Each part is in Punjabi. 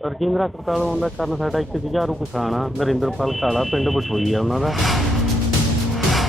ਰਜਿੰਦਰਾ ਹਸਪਤਾਲ ਆਉਣ ਦਾ ਕਾਰਨ ਸਾਡਾ ਇੱਕ ਜੁਝਾਰੂ ਕਿਸਾਨ ਆ ਨਰਿੰਦਰਪਾਲ ਕਾਲਾ ਪਿੰਡ ਬਠੋਈ ਆ ਉਹਨਾਂ ਦਾ।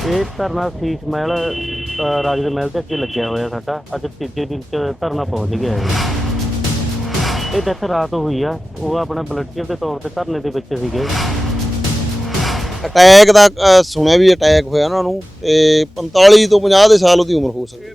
ਇਹ ਧਰਨਾ ਸੀਸ ਮਹਿਲ ਅ, ਰਾਜ ਦੇ ਮਹਿਲ ਦੇ ਅੱਗੇ ਲੱਗਿਆ ਹੋਇਆ ਸਾਡਾ। ਅੱਜ ਤੀਜੇ ਦਿਨ ਚ ਧਰਨਾ ਪਹੁੰਚ ਗਿਆ ਹੈ ਇਹ ਡੈਥ ਰਾਤ ਹੋਈ ਆ। ਉਹ ਆਪਣਾ ਵਲੰਟੀਅਰ ਦੇ ਤੌਰ ਤੇ ਧਰਨੇ ਦੇ ਵਿੱਚ ਸੀਗੇ। ਅਟੈਕ ਦਾ ਅ, ਸੁਣਿਆ ਵੀ ਅਟੈਕ ਹੋਇਆ ਉਹਨਾਂ ਨੂੰ ਤੇ 45 ਤੋਂ 50 ਦੇ ਸਾਲ ਉਹਦੀ ਉਮਰ ਹੋ ਸਕਦੀ। ਹੈ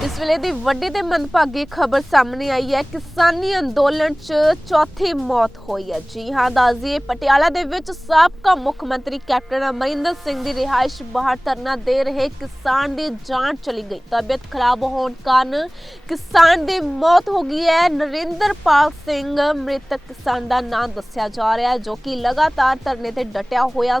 ਇਸ ਵੇਲੇ ਦੀ ਵੱਡੀ ਤੇ ਮੰਦਭਾਗੀ ਖਬਰ ਸਾਹਮਣੇ ਆਈ ਹੈ। ਕਿਸਾਨੀ ਅੰਦੋਲਨ 'ਚ ਚੌਥੀ ਮੌਤ ਹੋਈ ਹੈ। ਜੀ ਹਾਂ, ਦੱਸਦੀਏ, ਪਟਿਆਲਾ ਦੇ ਵਿੱਚ ਸਾਬਕਾ ਮੁੱਖ ਮੰਤਰੀ ਕੈਪਟਨ ਅਮਰਿੰਦਰ ਸਿੰਘ ਦੀ ਰਿਹਾਇਸ਼ ਬਾਹਰ ਧਰਨਾ ਦੇ ਰਹੇ ਕਿਸਾਨ ਦੀ ਜਾਨ ਚਲੀ ਗਈ। ਤਬੀਅਤ ਖਰਾਬ ਹੋਣ ਕਾਰਨ ਕਿਸਾਨ ਦੀ ਮੌਤ ਹੋ ਗਈ ਹੈ। ਨਰਿੰਦਰਪਾਲ ਸਿੰਘ ਮ੍ਰਿਤਕ ਕਿਸਾਨ ਦਾ ਨਾਮ ਦੱਸਿਆ ਜਾ ਰਿਹਾ ਹੈ, ਜੋ ਕਿ ਲਗਾਤਾਰ ਧਰਨੇ ਤੇ ਡਟਿਆ ਹੋਇਆ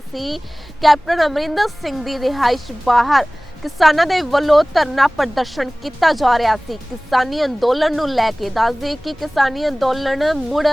ਸੀ। ਕੈਪਟਨ ਅਮਰਿੰਦਰ ਸਿੰਘ ਦੀ ਰਿਹਾਇਸ਼ ਬਾਹਰ ਕਿਸਾਨਾਂ ਦੇ ਵੱਲੋਂ ਧਰਨਾ ਪ੍ਰਦਰਸ਼ਨ ਕੀਤਾ ਜਾ ਰਿਹਾ ਸੀ। ਕਿਸਾਨੀ ਅੰਦੋਲਨ ਨੂੰ ਲੈ ਕੇ ਦੱਸਦੇ ਕਿ ਕਿਸਾਨੀ ਅੰਦੋਲਨ ਮੁੜ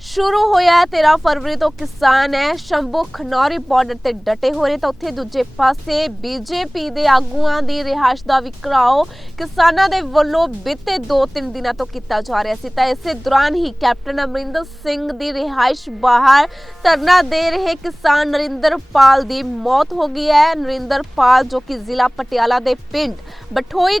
ਸ਼ੁਰੂ ਹੋਇਆ ਹੈ। 13 ਫਰਵਰੀ ਤੋਂ ਕਿਸਾਨ ਹੈ ਸ਼ੰਭੂ ਖਨੌਰੀ ਬਾਰਡਰ ਤੇ ਡਟੇ ਹੋ ਰਹੇ ਤਾਂ ਉੱਥੇ ਦੂਜੇ ਪਾਸੇ ਬੀਜੇਪੀ ਦੇ ਆਗੂਆਂ ਦੀ ਰਿਹਾਇਸ਼ ਦਾ ਵਿਕਰਾਓ ਕਿਸਾਨਾਂ ਦੇ ਵੱਲੋਂ ਬੀਤੇ 2-3 ਦਿਨਾਂ ਤੋਂ ਕੀਤਾ ਜਾ ਰਿਹਾ ਸੀ ਤਾਂ ਇਸੇ ਦੌਰਾਨ ਹੀ ਕੈਪਟਨ ਅਮਰਿੰਦਰ ਸਿੰਘ ਦੀ ਰਿਹਾਇਸ਼ ਬਾਹਰ ਧਰਨਾ ਦੇ ਰਹੇ ਕਿਸਾਨ ਨਰਿੰਦਰਪਾਲ ਦੀ ਮੌਤ ਹੋ ਗਈ ਹੈ ਨਰਿੰਦਰਪਾਲ ਜੋ ਕਿ ਜ਼ਿਲ੍ਹਾ ਪਟਿਆਲਾ ਦੇ ਪਿੰਡ ਬਠੋਈ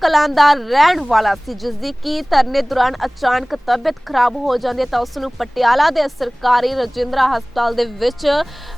ਕਲਾਂ ਦਾ ਰਹਿਣ ਵਾਲਾ ਸੀ ਜਿਸ ਦੀ ਕੀ ਧਰਨੇ ਦੌਰਾਨ ਅਚਾਨਕ ਤਬੀਅਤ ਖਰਾਬ ਹੋ ਜਾਂਦੀ ਹੈ ਤਾਂ ਉਸ ਨੂੰ ਪਟਿਆਲਾ ਦੇ ਸਰਕਾਰੀ ਰਜਿੰਦਰਾ ਹਸਪਤਾਲ ਦੇ ਵਿੱਚ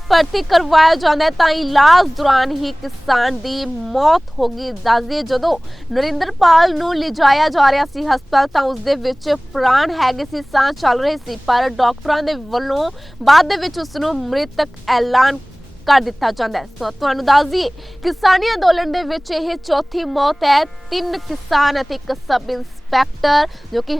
ਭਰਤੀ ਕਰਵਾਇਆ ਜਾਂਦਾ ਤਾਂ ਇਲਾਜ ਦੌਰਾਨ ਹੀ ਕਿਸਾਨ ਦੀ ਮੌਤ ਹੋ ਗਈ। ਦੱਸਦੀ ਜਦੋਂ ਨਰਿੰਦਰਪਾਲ ਨੂੰ ਲਿਜਾਇਆ ਜਾ ਰਿਹਾ ਸੀ ਹਸਪਤਾਲ, ਤਾਂ ਉਸ ਦੇ ਵਿੱਚ ਪ੍ਰਾਣ ਹੈਗੇ ਸੀ, ਸਾਹ ਚੱਲ ਰਹੇ ਸੀ, ਪਰ ਡਾਕਟਰਾਂ ਦੇ ਵੱਲੋਂ ਬਾਅਦ ਦੇ ਵਿੱਚ ਉਸ ਨੂੰ ਮ੍ਰਿਤਕ ਐਲਾਨ ਕਰ ਦਿੱਤਾ ਜਾਂਦਾ ਹੈ। ਸੋ ਤੁਹਾਨੂੰ ਦੱਸ ਦਈਏ, ਕਿਸਾਨੀ ਅੰਦੋਲਨ ਦੇ ਵਿੱਚ ਇਹ ਚੌਥੀ ਮੌਤ ਹੈ। ਤਿੰਨ ਕਿਸਾਨ ਅਤੇ ਇੱਕ ਸਬ ਇੰਸਪੈਕਟਰ ਜੋ ਕਿ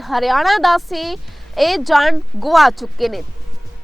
ਹਰਿਆਣਾ ਦਾ ਸੀ। ਇਹ ਜਾਨ ਗਵਾ ਚੁੱਕੇ ਨੇ।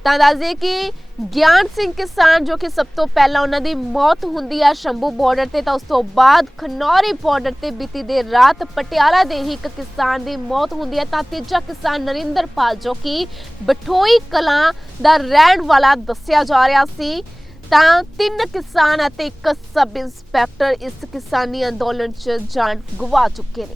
ਤਾਂ ਦੱਸ ਕਿ ਗਿਆਨ ਸਿੰਘ ਕਿਸਾਨ ਜੋ ਕਿ ਸਭ ਤੋਂ ਪਹਿਲਾਂ ਉਹਨਾਂ ਦੀ ਮੌਤ ਹੁੰਦੀ ਹੈ ਸ਼ੰਭੂ ਬਾਰਡਰ ਤੇ, ਤਾਂ ਉਸ ਤੋਂ ਬਾਅਦ ਖਨੌਰੀ ਬਾਰਡਰ ਤੇ ਬੀਤੀ ਦੇ ਰਾਤ ਪਟਿਆਲਾ ਦੇ ਹੀ ਇੱਕ ਕਿਸਾਨ ਦੀ ਮੌਤ ਹੁੰਦੀ ਹੈ ਤਾਂ ਤੀਜਾ ਕਿਸਾਨ ਨਰਿੰਦਰਪਾਲ ਜੋ ਕਿ ਬਠੋਈ ਕਲਾਂ ਦਾ ਰਹਿਣ ਵਾਲਾ ਦੱਸਿਆ ਜਾ ਰਿਹਾ ਸੀ। ਤਾਂ ਤਿੰਨ ਕਿਸਾਨ ਅਤੇ ਇੱਕ ਸਬ ਇੰਸਪੈਕਟਰ ਇਸ ਕਿਸਾਨੀ ਅੰਦੋਲਨ 'ਚ ਜਾਨ ਗਵਾ ਚੁੱਕੇ ਨੇ।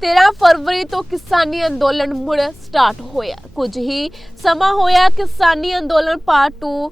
13 ਫਰਵਰੀ ਤੋਂ ਕਿਸਾਨੀ ਅੰਦੋਲਨ ਮੁੜ ਸਟਾਰਟ ਹੋਇਆ। ਕੁਝ ਹੀ ਸਮਾਂ ਹੋਇਆ ਕਿਸਾਨੀ ਅੰਦੋਲਨ ਪਾਰਟ 2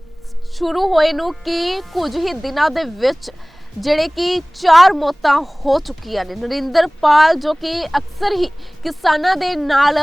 ਸ਼ੁਰੂ ਹੋਏ ਨੂੰ ਕਿ ਕੁਝ ਹੀ ਦਿਨਾਂ ਦੇ ਵਿੱਚ ਜਿਹੜੇ ਕਿ ਚਾਰ ਮੌਤਾਂ ਹੋ ਚੁੱਕੀਆਂ ਨੇ। ਨਰਿੰਦਰ ਪਾਲ ਜੋ ਕਿ ਅਕਸਰ ਹੀ ਕਿਸਾਨਾਂ ਦੇ ਨਾਲ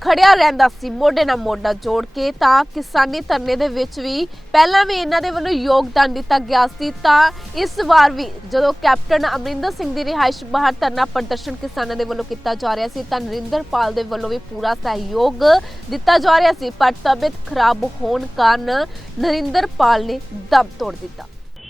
ਖੜਿਆ ਰਹਿੰਦਾ ਸੀ ਮੋਢੇ ਨਾਲ ਮੋਢਾ ਜੋੜ ਕੇ ਤਾਂ ਕਿਸਾਨੀ ਧਰਨੇ ਦੇ ਵਿੱਚ ਵੀ ਪਹਿਲਾਂ ਵੀ ਇਹਨਾਂ ਦੇ ਵੱਲੋਂ ਯੋਗਦਾਨ ਦਿੱਤਾ ਗਿਆ ਸੀ ਤਾਂ ਇਸ ਵਾਰ ਵੀ ਜਦੋਂ ਕੈਪਟਨ ਅਮਰਿੰਦਰ ਸਿੰਘ ਦੀ ਰਿਹਾਇਸ਼ ਬਾਹਰ ਧਰਨਾ ਪ੍ਰਦਰਸ਼ਨ ਕਿਸਾਨਾਂ ਦੇ ਵੱਲੋਂ ਕੀਤਾ ਜਾ ਰਿਹਾ ਸੀ ਤਾਂ ਨਰਿੰਦਰਪਾਲ ਦੇ ਵੱਲੋਂ ਵੀ ਪੂਰਾ ਸਹਿਯੋਗ ਦਿੱਤਾ ਜਾ ਰਿਹਾ ਸੀ ਪਰ ਤਬੀਅਤ ਖਰਾਬ ਹੋਣ ਕਾਰਨ ਨਰਿੰਦਰਪਾਲ ਨੇ ਦਮ ਤੋੜ ਦਿੱਤਾ।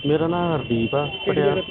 ਮੇਰਾ ਨਾਮ ਹਰਦੀਪ ਆ ਪਟਿਆਲਾ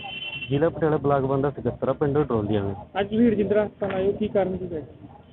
ਜ਼ਿਲ੍ਹਾ ਪਟਿਆਲਾ ਬਲਾਕ ਬੰਦਾ ਸਕੱਤਰਾ ਪਿੰਡ ਡਰੋਲੀਆਂ ਵਿੱਚ ਅੱਜ ਵੀ ਰਜਿੰਦਰਾ ਹਸਪਤਾਲ ਆਇਓ ਕੀ ਕਾਰਨ ਕੀ ਹੈ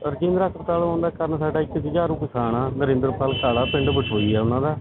ਰਜਿੰਦਰਾ ਹਸਪਤਾਲ ਆਉਣ ਦਾ ਕਾਰਨ ਸਾਡਾ ਇੱਕ ਜੁਝਾਰੂ ਕਿਸਾਨ ਆ ਨਰਿੰਦਰਪਾਲ ਕਾਲਾ ਪਿੰਡ ਬਠੋਈ ਆ ਉਹਨਾਂ ਦਾ।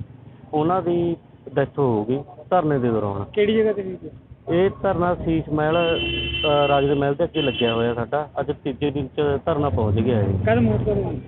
ਉਹਨਾਂ ਦੀ ਡੈਥ ਹੋ ਗਈ ਧਰਨੇ ਦੇ ਦੌਰਾਨ। ਕਿਹੜੀ ਜਗ੍ਹਾ ਤੇ ਹੋਈ ਸੀ? ਇਹ ਧਰਨਾ ਸੀਸ ਮਹਿਲ ਅ, ਰਾਜ ਦੇ ਮਹਿਲ ਦੇ ਅੱਗੇ ਲੱਗਿਆ ਹੋਇਆ ਸਾਡਾ। ਅੱਜ ਤੀਜੇ ਦਿਨ ਚ ਧਰਨਾ ਪਹੁੰਚ ਗਿਆ ਹੈ ਕਦ ਮੌਤ ਕਦ ਹੋਈ?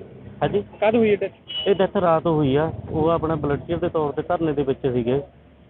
ਹਾਂਜੀ? ਕਦ ਹੋਈ ਡੈਥ ਇਹ ਡੈਥ ਰਾਤ ਹੋਈ ਆ। ਉਹ ਆਪਣਾ ਵਲੰਟੀਅਰ ਦੇ ਤੌਰ ਤੇ ਧਰਨੇ ਦੇ ਵਿੱਚ ਸੀਗੇ।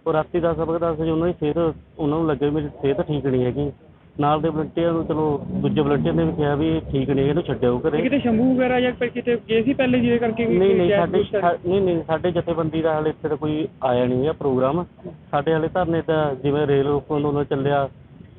ਉਹ ਰਾਤੀ ਦਸ ਵਜੇ ਦਸ ਵਜੇ ਉਹਨਾਂ ਦੀ ਸਿਹਤ ਉਹਨਾਂ ਨੂੰ ਲੱਗੇ ਮੇਰੀ ਸਿਹਤ ਠੀਕ ਨਹੀਂ ਹੈਗੀ। ਨਾਲ ਦੇ ਵਲੰਟੀਅਰ ਨੂੰ ਚਲੋ ਦੂਜੇ ਵਲੰਟੀਅਰ ਨੇ ਵੀ ਕਿਹਾ ਵੀ ਇਹ ਠੀਕ ਨਹੀਂ ਇਹਨੂੰ ਛੱਡਿਓ ਘਰੇ। ਕਿਤੇ ਸ਼ੰਭੂ ਵਗੈਰਾ ਜਾਂ ਫਿਰ ਕਿਤੇ ਗਏ ਸੀ ਪਹਿਲੇ ਜਿਹਦੇ ਕਰਕੇ ਵੀ ਨਹੀਂ ਨਹੀਂ ਸਾਡੇ ਨਹੀਂ ਨਹੀਂ ਸਾਡੇ ਜਥੇਬੰਦੀ ਦਾ ਹਾਲੇ ਇੱਥੇ ਤਾਂ ਕੋਈ ਆਇਆ ਨਹੀਂ ਹੈ ਪ੍ਰੋਗਰਾਮ। ਸਾਡੇ ਹਾਲੇ ਧਰਨੇ ਤਾਂ ਜਿਵੇਂ ਰੇਲ ਰੋਕੋ ਅੰਦੋਲਨ ਚੱਲਿਆ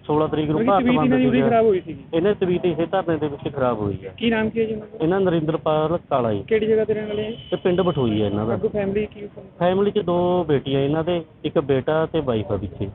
16 ਤਰੀਕ ਨੂੰ ਭਾਰਤ ਬੰਦ ਦੀ ਖਰਾਬ ਹੋਈ ਸੀਗੀ। ਇਹਨਾਂ ਤਬੀਅਤ ਇਸੇ ਧਰਨੇ ਦੇ ਵਿੱਚ ਖਰਾਬ ਹੋਈ ਹੈ ਕੀ ਨਾਮ ਕੀ ਹੈ ਜੀ? ਇਹਨਾਂ ਨਰਿੰਦਰਪਾਲ ਕਾਲਾ ਜੀ। ਕਿਹੜੀ ਜਗ੍ਹਾ ਤੇ ਰਹਿਣ ਵਾਲੇ ਹੈ ਤੇ ਪਿੰਡ ਬਠੋਈ ਹੈ ਇਹਨਾਂ ਦਾ। ਅੱਗੋਂ ਫੈਮਿਲੀ ਕੀ ਫੈਮਿਲੀ 'ਚ ਦੋ ਬੇਟੀਆਂ ਇਹਨਾਂ ਦੇ ਇੱਕ ਬੇਟਾ ਤੇ ਵਾਈਫ ਆ ਪਿੱਛੇ।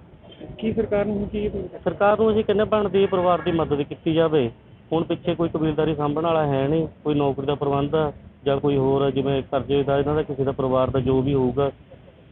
ਕੀ ਸਰਕਾਰ ਨੂੰ ਹੁਣ ਕੀ ਅਪੀਲ ਸਰਕਾਰ ਨੂੰ ਅਸੀਂ ਕਹਿੰਦੇ ਬਣਦੀ ਹੈ ਪਰਿਵਾਰ ਦੀ ਮਦਦ ਕੀਤੀ ਜਾਵੇ। ਹੁਣ ਪਿੱਛੇ ਕੋਈ ਕਬੀਲਦਾਰੀ ਸਾਂਭਣ ਵਾਲਾ ਹੈ ਨਹੀਂ ਕੋਈ ਨੌਕਰੀ ਦਾ ਪ੍ਰਬੰਧ ਆ ਜਾਂ ਕੋਈ ਹੋਰ ਜਿਵੇਂ ਕਰਜ਼ੇ ਦਾ ਇਹਨਾਂ ਦਾ ਕਿਸੇ ਦਾ ਪਰਿਵਾਰ ਦਾ ਜੋ ਵੀ ਹੋਊਗਾ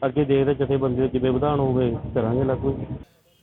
ਅੱਗੇ ਦੇਖਦੇ ਜਥੇਬੰਦੀ ਦੇ ਜਿਵੇਂ ਵਿਧਾਨ ਹੋਵੇ ਕਰਾਂਗੇ ਲਾਗੂ।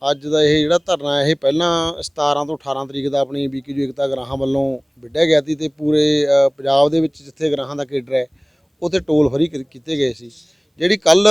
ਅੱਜ ਦਾ ਇਹ ਜਿਹੜਾ ਧਰਨਾ ਹੈ ਇਹ ਪਹਿਲਾਂ 17 ਤੋਂ 18 ਤਰੀਕ ਦਾ ਆਪਣੀ ਬੀਕੇਯੂ ਏਕਤਾ ਗ੍ਰਾਹਾਂ ਵੱਲੋਂ ਵਿੱਢਿਆ ਗਿਆ ਸੀ ਤੇ ਪੂਰੇ ਪੰਜਾਬ ਦੇ ਵਿੱਚ ਜਿੱਥੇ ਗ੍ਰਾਹਾਂ ਦਾ ਕੇਡਰ ਹੈ ਉੱਥੇ ਟੋਲ ਫਰੀ ਕੀਤੇ ਗਏ ਸੀ। ਜਿਹੜੀ ਕੱਲ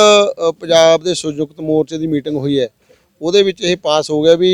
ਪੰਜਾਬ ਦੇ ਸੰਯੁਕਤ ਮੋਰਚੇ ਦੀ ਮੀਟਿੰਗ ਹੋਈ ਹੈ ਉਹਦੇ ਵਿੱਚ ਇਹ ਪਾਸ ਹੋ ਗਿਆ ਵੀ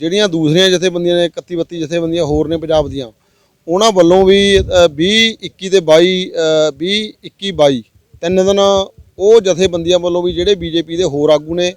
ਜਿਹੜੀਆਂ ਦੂਸਰੀਆਂ ਜਥੇਬੰਦੀਆਂ ਨੇ 31 32 ਜਥੇਬੰਦੀਆਂ ਹੋਰ ਨੇ ਪੰਜਾਬ ਦੀਆਂ ਉਹਨਾਂ ਵੱਲੋਂ ਵੀ ਅ, 20 21 ਤੇ 22 ਅ, 20 21 22 ਤਿੰਨ ਦਿਨ ਉਹ ਜਥੇਬੰਦੀਆਂ ਵੱਲੋਂ ਵੀ ਜਿਹੜੇ ਬੀਜੇਪੀ ਦੇ ਹੋਰ ਆਗੂ ਨੇ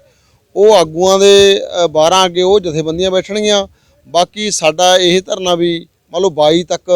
ਉਹ ਆਗੂਆਂ ਦੇ ਅ, 12 ਅੱਗੇ ਉਹ ਜਥੇਬੰਦੀਆਂ ਬੈਠਣਗੀਆਂ। ਬਾਕੀ ਸਾਡਾ ਇਹ ਧਰਨਾ ਵੀ ਮੰਨ ਲਓ 22 ਤੱਕ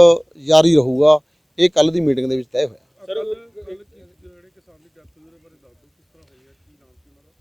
ਜਾਰੀ ਰਹੂਗਾ ਇਹ ਕੱਲ ਦੀ ਮੀਟਿੰਗ ਦੇ ਵਿੱਚ ਤੈਅ ਹੋਇਆ ਜਿਹੜੇ ਕਿਸਾਨ ਦੀ ਡੈਥ ਹੋਈ ਉਹਦੇ ਬਾਰੇ ਦੱਸ ਦਿਓ ਕਿਸ ਤਰ੍ਹਾਂ ਹੋਈ ਹੈ ਕੀ ਨਾਮ ਸੀ ਉਹਨਾਂ ਦਾ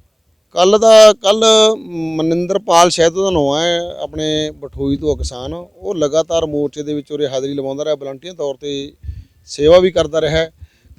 ਕੱਲ ਦਾ ਕੱਲ ਮਨਿੰਦਰਪਾਲ ਸ਼ਾਇਦ ਉਹਦਾ ਨਾਮ ਹੈ, ਆਪਣੇ ਬਠੋਈ ਤੋਂ ਕਿਸਾਨ। ਉਹ ਲਗਾਤਾਰ ਮੋਰਚੇ ਦੇ ਵਿੱਚ ਉਰੇ ਹਾਜ਼ਰੀ ਲਵਾਉਂਦਾ ਰਿਹਾ ਵਲੰਟੀਅਰ ਤੌਰ ਤੇ ਸੇਵਾ ਵੀ ਕਰਦਾ ਰਿਹਾ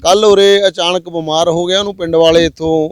ਕੱਲ ਉਰੇ ਅਚਾਨਕ ਬਿਮਾਰ ਹੋ ਗਿਆ ਉਹਨੂੰ, ਪਿੰਡ ਵਾਲੇ ਇੱਥੋਂ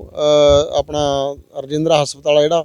ਆਪਣਾ ਰਜਿੰਦਰਾ ਹਸਪਤਾਲ ਆ ਜਿਹੜਾ,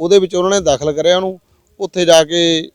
ਉਹਦੇ ਵਿੱਚ ਉਹਨਾਂ ਨੇ ਦਾਖਲ ਕਰਿਆ ਉਹਨੂੰ। ਉੱਥੇ ਜਾ ਕੇ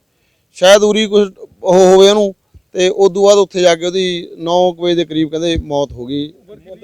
ਸ਼ਾਇਦ ਉਰੀ ਕੁਝ ਉਹ ਹੋਵੇ ਉਹਨੂੰ, ਤੇ ਉਸ ਤੋਂ ਬਾਅਦ ਉੱਥੇ ਜਾ ਕੇ ਉਹਦੀ 9 ਵਜੇ ਦੇ ਕਰੀਬ ਕਹਿੰਦੇ ਮੌਤ ਹੋ ਗਈ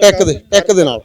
ਟੈਕ ਦੇ ਟੈਕ ਦੇ ਨਾਲ।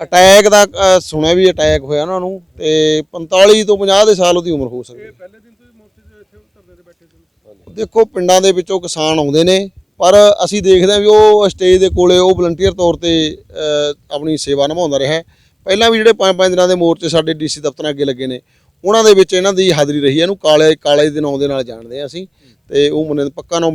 ਅਟੈਕ ਦਾ ਅ, ਸੁਣਿਆ ਵੀ ਅਟੈਕ ਹੋਇਆ ਉਹਨਾਂ ਨੂੰ ਤੇ 45 ਤੋਂ 50 ਦੇ ਸਾਲ ਉਹਦੀ ਉਮਰ ਹੋ ਸਕਦੀ ਹੈ। ਪਹਿਲੇ ਦਿਨ ਤੋਂ ਹੀ ਮੋਰਚੇ ਇੱਥੇ ਧਰਨੇ ਤੇ ਬੈਠੇ ਸੀ ਦੇਖੋ ਪਿੰਡਾਂ ਦੇ ਵਿੱਚੋਂ ਕਿਸਾਨ ਆਉਂਦੇ ਨੇ ਪਰ ਅਸੀਂ ਦੇਖਦੇ ਹਾਂ ਵੀ ਉਹ ਸਟੇਜ ਦੇ ਕੋਲੇ ਉਹ ਵਲੰਟੀਅਰ ਤੌਰ ਤੇ ਅ, ਆਪਣੀ ਸੇਵਾ ਨਿਭਾਉਂਦਾ ਰਿਹਾ ਹੈ। ਪਹਿਲਾਂ ਵੀ ਜਿਹੜੇ ਪੰਜ ਪੰਜ ਦਿਨਾਂ ਦੇ ਮੋਰਚੇ ਸਾਡੇ ਡੀਸੀ ਦਫ਼ਤਰਾਂ ਅੱਗੇ ਲੱਗੇ ਨੇ ਉਹਨਾਂ ਦੇ ਵਿੱਚ ਇਹਨਾਂ ਦੀ ਹਾਜ਼ਰੀ ਰਹੀ ਹੈ ਇਹਨੂੰ ਕਾਲੇ ਕਾਲੇ ਦੇ ਨਾਂ ਦੇ ਨਾਲ ਜਾਣਦੇ ਹਾਂ ਅਸੀਂ ਤੇ ਉਹ ਮਨਿੰਦਰ ਪੱਕਾ ਨਾਮ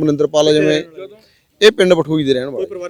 ਮਨਿੰਦਰਪਾਲ ਹੈ ਜਿਵੇਂ ਇਹ ਪਿੰਡ ਬਠੂਈ ਦੇ ਰਹਿਣ ਵਾਲੇ